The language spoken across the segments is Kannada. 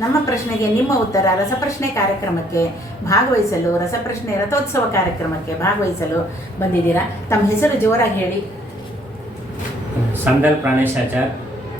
ನಮ್ಮ ಪ್ರಶ್ನೆಗೆ ನಿಮ್ಮ ಉತ್ತರ ರಸಪ್ರಶ್ನೆ ಕಾರ್ಯಕ್ರಮಕ್ಕೆ ಭಾಗವಹಿಸಲು ರಸಪ್ರಶ್ನೆ ರಥೋತ್ಸವ ಕಾರ್ಯಕ್ರಮಕ್ಕೆ ಭಾಗವಹಿಸಲು ಬಂದಿದ್ದೀರಾ? ತಮ್ಮ ಹೆಸರು ಜೋರಾಗಿ ಹೇಳಿ. ಸಂದಲ್ ಪ್ರಾಣೇಶಾಚಾರ್.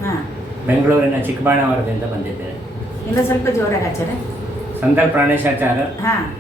ಹಾಂ. ಬೆಂಗಳೂರಿನ ಚಿಕ್ಕಬಾಣಾವರದಿಂದ ಬಂದಿದ್ದೇನೆ. ಇನ್ನೂ ಸ್ವಲ್ಪ ಜೋರಾಗಿ ಆಚಾರ. ಸಂದಲ್ ಪ್ರಾಣೇಶಾಚಾರ್. ಹಾಂ.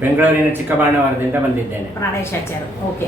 ಬೆಂಗಳೂರಿನ ಚಿಕ್ಕಬಾಣಾವರದಿಂದ ಬಂದಿದ್ದೇನೆ. ಪ್ರಾಣೇಶಾಚಾರ ಓಕೆ.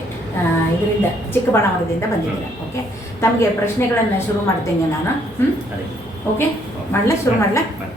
ಇದರಿಂದ ಚಿಕ್ಕಬಾಣಾವರದಿಂದ ಬಂದಿದ್ದೀರಾ? ಓಕೆ. ತಮಗೆ ಪ್ರಶ್ನೆಗಳನ್ನು ಶುರು ಮಾಡ್ತೇನೆ ನಾನು. ಹ್ಞೂ ಅದೇ. ಓಕೆ? ಮಾಡಲಾ? ಶುರು ಮಾಡಲಾ? ಮಾಡಿ.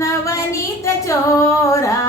నవనీత చోరా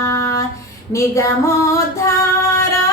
నిగమోద్ధారా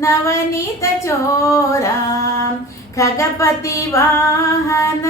నవనీత చోరా ఖగపతి వాహన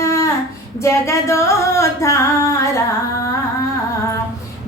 జగదోద్ధారా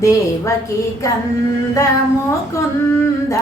దేవకి కుంద ముకుంద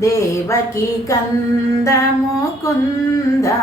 దేవకి కందము ముకుందా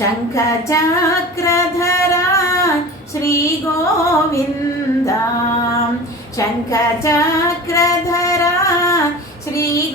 ಶಂಖ ಚಕ್ರಧರ ಶ್ರೀ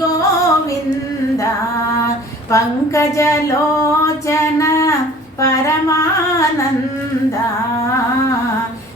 ಗೋವಿಂದ ಪಂಕಜಲೋಚನ ಪರಮಾನಂದ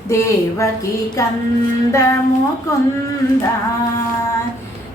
ದೇವಕಿ ಕಂದ ಮುಕುಂದ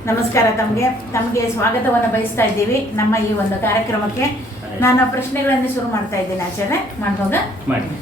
ನಮಸ್ಕಾರ ತಮಗೆ ತಮಗೆ ಸ್ವಾಗತವನ್ನು ಬಯಸ್ತಾ ಇದ್ದೀವಿ ನಮ್ಮ ಈ ಒಂದು ಕಾರ್ಯಕ್ರಮಕ್ಕೆ. ನಾನು ಪ್ರಶ್ನೆಗಳನ್ನು ಶುರು ಮಾಡ್ತಾ ಇದ್ದೇನೆ ಆಚಾರ್ಯ. ಮಾಡ್ಬೋದ? ಮಾಡಿ.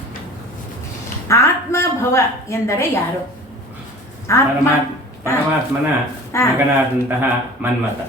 ಆತ್ಮಭವ ಎಂದರೆ ಯಾರು? ಆತ್ಮ ಪರಮಾತ್- ಪರಮಾತ್ಮನ. ಮಗನಾದಂತಹ ಮನ್ಮತ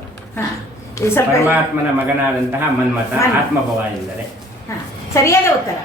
ಪರಮಾತ್ಮನ ಮಗನಾದಂತಹ ಮನ್ಮತ. ಆತ್ಮಭವ ಎಂದರೆ. ಹಾ. ಸರಿಯಾದ ಉತ್ತರ.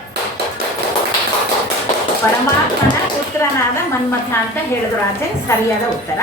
ಪರಮಾತ್ಮನ ಪುತ್ರನಾದ ಮನ್ಮಥ ಅಂತ ಹೇಳಿದ್ರು ಆಚಾರ್ಯ. ಸರಿಯಾದ ಉತ್ತರ.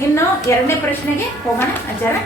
ಇನ್ನು ಎರಡನೇ ಪ್ರಶ್ನೆಗೆ ಹೋಗೋಣ ಆಚಾರ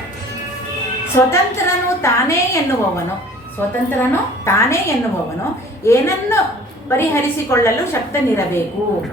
ಸ್ವತಂತ್ರನು ತಾನೇ ಎನ್ನುವವನು. ಸ್ವತಂತ್ರನು ತಾನೇ ಎನ್ನುವವನು ಏನನ್ನು ಪರಿಹರಿಸಿಕೊಳ್ಳಲು ಶಕ್ತನಿರಬೇಕು.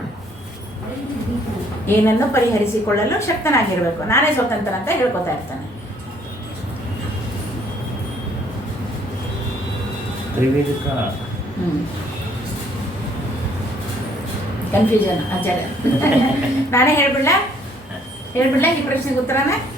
ಏನನ್ನು ಪರಿಹರಿಸಿಕೊಳ್ಳಲು ಶಕ್ತನಾಗಿರಬೇಕು. ನಾನೇ ಸ್ವತಂತ್ರ ಅಂತ ಹೇಳ್ಕೊತಾ ಇರ್ತಾನೆ. ಕನ್ಫ್ಯೂಷನ್ ಆಚಾರ್ಯ. ನಾನೇ ಹೇಳ್ಬಿಡ್ಲ? ಹೇಳ್ಬಿಡ್ಲ ಈ ಪ್ರಶ್ನೆಗೆ ಉತ್ತರನ?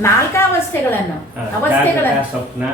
ನಾಲ್ಕಾವಸ್ಥೆಗಳನ್ನು. ಅವಸ್ಥೆಗಳನ್ನು. ಅವಸ್ಥೆಗಳನ್ನು ಸ್ವಪ್ನ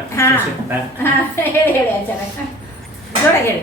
ಹೇಳಿ ಹೇಳಿ ಆಚಾರ್ಯ. ಜೋರಾಗಿ ಹೇಳಿ.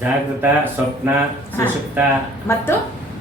ಜಾಗೃತ ಸ್ವಪ್ನ ಸುಷುಪ್ತ ಮತ್ತು?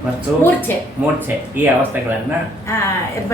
ಮತ್ತು? ಮೂರ್ಛೆ. ಮೂರ್ಛೆ. ಈ ಅವಸ್ಥೆಗಳನ್ನ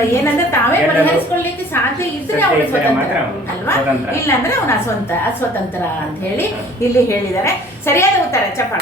ಏನಂದ್ರೆ ತಾವೇ ಪರಿಹರಿಸಿಕೊಳ್ಳಿಕ್ಕೆ ಸಾಧ್ಯ ಇದ್ರೆ ಇದ್ರೆ ಸ್ವತಂತ್ರ. ಅಲ್ವಾ. ಇಲ್ಲ ಅಂದ್ರೆ ಅವನ ಅಸ್ವಂತ ಅಸ್ವತಂತ್ರ ಅಂತ ಹೇಳಿ ಇಲ್ಲಿ ಹೇಳಿದ್ದಾರೆ. ಸರಿಯಾದ ಉತ್ತರ ಚಪ್ಪಾಳ.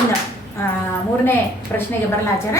ಇನ್ನು ಮೂರನೇ ಪ್ರಶ್ನೆಗೆ ಬರಲಾಚಾರ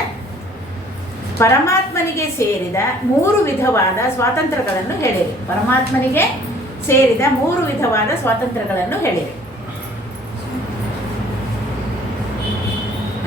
ಪರಮಾತ್ಮನಿಗೆ ಸೇರಿದ ಮೂರು ವಿಧವಾದ ಸ್ವಾತಂತ್ರ್ಯಗಳನ್ನು ಹೇಳಿರಿ. ಪರಮಾತ್ಮನಿಗೆ ಸೇರಿದ ಮೂರು ವಿಧವಾದ ಸ್ವಾತಂತ್ರ್ಯಗಳನ್ನು ಹೇಳಿರಿ.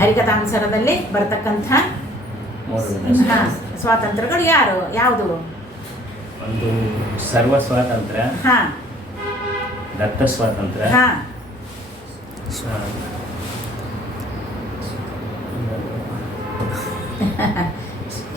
ಹರಿಕಥಾನುಸಾರದಲ್ಲಿ ಬರತಕ್ಕಂಥ ಸ್ವಾತಂತ್ರ್ಯಗಳು ಯಾರು? ಯಾವುದು? ಒಂದು ಸರ್ವ ಸ್ವಾತಂತ್ರ್ಯ ಹಾ. ದತ್ತ ಸ್ವಾತಂತ್ರ್ಯ ಹಾ.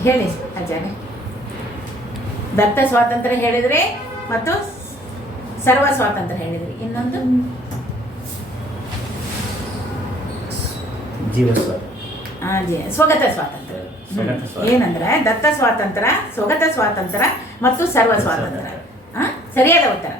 ಹೇಳಿ ಆಚಾರ್ಯ ದತ್ತ ಸ್ವಾತಂತ್ರ್ಯ ಹೇಳಿದ್ರಿ ಮತ್ತು ಸರ್ವ ಸ್ವಾತಂತ್ರ್ಯ ಹೇಳಿದ್ರಿ ಇನ್ನೊಂದು? ಜೀವಸ್ವ ಆ, ಜಿ- ಸ್ವಗತ ಸ್ವಾತಂತ್ರ್ಯ. ಏನಂದ್ರೆ ದತ್ತ ಸ್ವಾತಂತ್ರ್ಯ ಸ್ವಗತ ಸ್ವಾತಂತ್ರ್ಯ ಮತ್ತು ಸರ್ವ ಸ್ವಾತಂತ್ರ್ಯ. ಸರಿಯಾದ ಉತ್ತರ.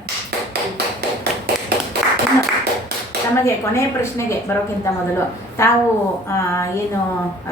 ತಮಗೆ ಕೊನೆಯ ಪ್ರಶ್ನೆಗೆ ಬರೋಕ್ಕಿಂತ ಮೊದಲು ತಾವು ಏನು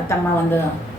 ತಮ್ಮ ಒಂದು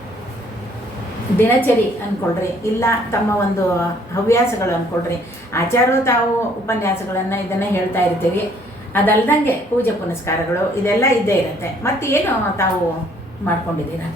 ದಿನಚರಿ ಅಂದ್ಕೊಳ್ರಿ ಇಲ್ಲ ತಮ್ಮ ಒಂದು ಹವ್ಯಾಸಗಳು ಅಂದ್ಕೊಳ್ರಿ ಆಚಾರು ತಾವು ಉಪನ್ಯಾಸಗಳನ್ನು ಇದನ್ನು ಹೇಳ್ತಾ ಇರ್ತೀವಿ. ಅದಲ್ದಂಗೆ ಪೂಜೆ ಪುನಸ್ಕಾರಗಳು ಇದೆಲ್ಲ ಇದ್ದೇ ಇರುತ್ತೆ. ಮತ್ತೆ ಏನು ತಾವು ಮಾಡ್ಕೊಂಡಿದ್ದೀರಾ?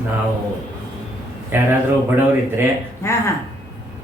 ನಾವು ಯಾರಾದರೂ ಬಡವರಿದ್ದರೆ ಹಾಂ ಹಾ.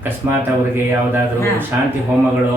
ಅಕಸ್ಮಾತ್ ಅವರಿಗೆ ಯಾವ್ದಾದ್ರು ಶಾಂತಿ ಹೋಮಗಳು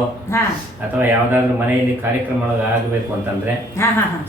ಅಥವಾ ಯಾವ್ದಾದ್ರು ಮನೆಯಲ್ಲಿ ಕಾರ್ಯಕ್ರಮಗಳು ಆಗಬೇಕು ಅಂತಂದ್ರೆ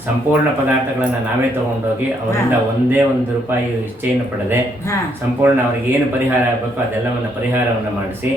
ಸಂಪೂರ್ಣ ಪದಾರ್ಥಗಳನ್ನ ನಾವೇ ತಗೊಂಡೋಗಿ ಅವರಿಂದ ಒಂದೇ ಒಂದು ರೂಪಾಯಿ ಇಚ್ಛೆಯನ್ನು ಪಡೆದೆ ಸಂಪೂರ್ಣ ಅವರಿಗೆ ಏನು ಪರಿಹಾರ ಆಗಬೇಕು ಅದೆಲ್ಲವನ್ನ ಪರಿಹಾರವನ್ನ ಮಾಡಿಸಿ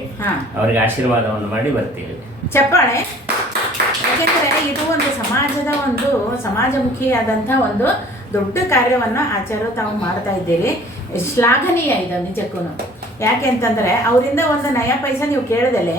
ಅವರಿಗೆ ಆಶೀರ್ವಾದವನ್ನು ಮಾಡಿ ಬರ್ತೀವಿ. ಚಪ್ಪಾಳೆ. ಯಾಕೆಂದ್ರೆ ಇದು ಒಂದು ಸಮಾಜದ ಒಂದು ಸಮಾಜಮುಖಿಯಾದಂಥ ಒಂದು ದೊಡ್ಡ ಕಾರ್ಯವನ್ನು ಆಚಾರ ತಾವು ಮಾಡ್ತಾ ಇದ್ದೀರಿ. ಶ್ಲಾಘನೀಯ ಇದು ನಿಜಕ್ಕೂ ಯಾಕೆ ಅಂತಂದರೆ ಅವರಿಂದ ಒಂದು ನಯ ಪೈಸೆ ನೀವು ಕೇಳಿದಲೆ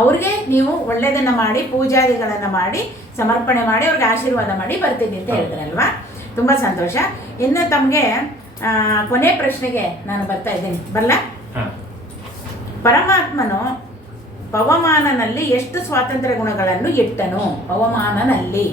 ಅವ್ರಿಗೆ ನೀವು ಒಳ್ಳೆಯದನ್ನು ಮಾಡಿ ಪೂಜಾದಿಗಳನ್ನು ಮಾಡಿ ಸಮರ್ಪಣೆ ಮಾಡಿ ಅವ್ರಿಗೆ ಆಶೀರ್ವಾದ ಮಾಡಿ ಬರ್ತೀನಿ ಅಂತ ಹೇಳಿದ್ರಲ್ವಾ? ತುಂಬ ಸಂತೋಷ. ಇನ್ನು ತಮಗೆ ಕೊನೆ ಪ್ರಶ್ನೆಗೆ ನಾನು ಬರ್ತಾ ಇದ್ದೀನಿ. ಬರಲ್ಲ ಪರಮಾತ್ಮನು ಪವಮಾನನಲ್ಲಿ ಎಷ್ಟು ಸ್ವಾತಂತ್ರ್ಯ ಗುಣಗಳನ್ನು ಇಟ್ಟನು? ಪವಮಾನನಲ್ಲಿ.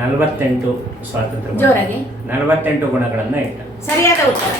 ನಲವತ್ತೆಂಟು ಸ್ವಾತಂತ್ರ್ಯ ಜೋರಾಗಿ. ನಲವತ್ತೆಂಟು ಗುಣಗಳನ್ನು ಇಟ್ಟ. ಸರಿಯಾದ ಉತ್ತರ.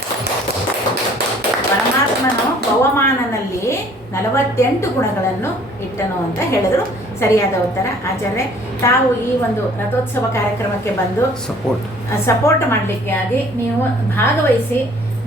ಪರಮಾತ್ಮನು ಪವಮಾನನಲ್ಲಿ ನಲವತ್ತೆಂಟು ಗುಣಗಳನ್ನು ಇಟ್ಟನು ಅಂತ ಹೇಳಿದ್ರು. ಸರಿಯಾದ ಉತ್ತರ ಆಚಾರ್ಯ ತಾವು ಈ ಒಂದು ರಥೋತ್ಸವ ಕಾರ್ಯಕ್ರಮಕ್ಕೆ ಬಂದು ಸಪೋರ್ಟ್ ಸಪೋರ್ಟ್ ಮಾಡಲಿಕ್ಕೆ ಆಗಿ ನೀವು ಭಾಗವಹಿಸಿ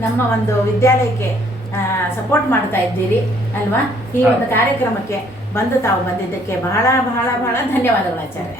ನಮ್ಮ ಒಂದು ವಿದ್ಯಾಲಯಕ್ಕೆ ಸಪೋರ್ಟ್ ಮಾಡ್ತಾ ಇದ್ದೀರಿ ಅಲ್ವಾ? ಈ ಒಂದು ಕಾರ್ಯಕ್ರಮಕ್ಕೆ ಬಂದು ತಾವು ಬಂದಿದ್ದಕ್ಕೆ ಬಹಳ ಬಹಳ ಬಹಳ ಧನ್ಯವಾದಗಳು ಆಚಾರ್ಯ.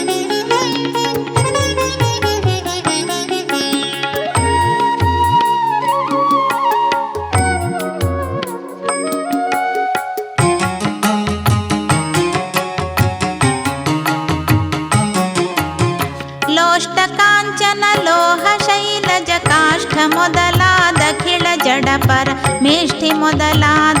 ಮೊದಲಾದ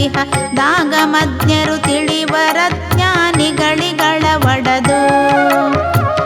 ಕಿವಿಹ ದಾಗ ತಿಳಿವರ ಜ್ಞಾನಿಗಳಿಗಳ ಒಡದು.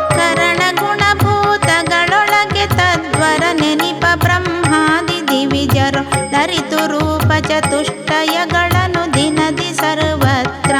ಕರಣ ಗುಣಭೂತಗಳೊಳಗೆ ತದ್ವರ ನೆನಿಪ ಬ್ರಹ್ಮಾದಿ ದಿವಿಜರು ಧರಿತು ರೂಪ ಚತುಷ್ಟಯಗಳನ್ನು ದಿನದಿ ಸರ್ವತ್ರ.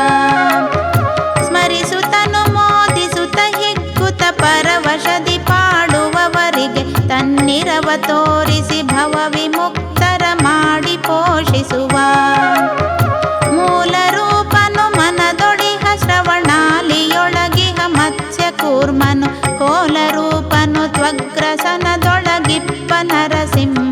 ಸ್ಮರಿಸುತನು, ಮೋದಿಸುತ ಹಿಗ್ಗುತ ಪರವಶದಿ ಪಾಡುವವರಿಗೆ ತನ್ನಿರವ ತೋರಿಸಿ ಭವ ವಿಮುಕ್ತ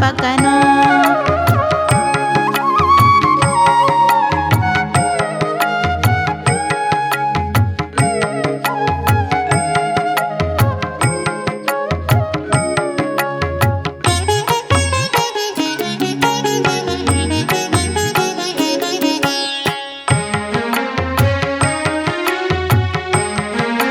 パカの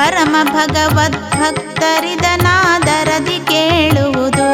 ಪರಮ ಭಗವದ್ಭಕ್ತರಿದನಾದರದಿ ಕೇಳುವುದು.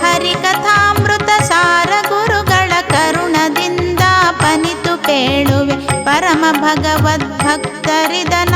ಹರಿಕಥಾಮೃತ ಸಾರ ಗುರುಗಳ ಕರುಣದಿಂದ ಪನಿತು ಕೇಳುವೆ. ಪರಮ ಭಗವದ್ಭಕ್ತರಿದನ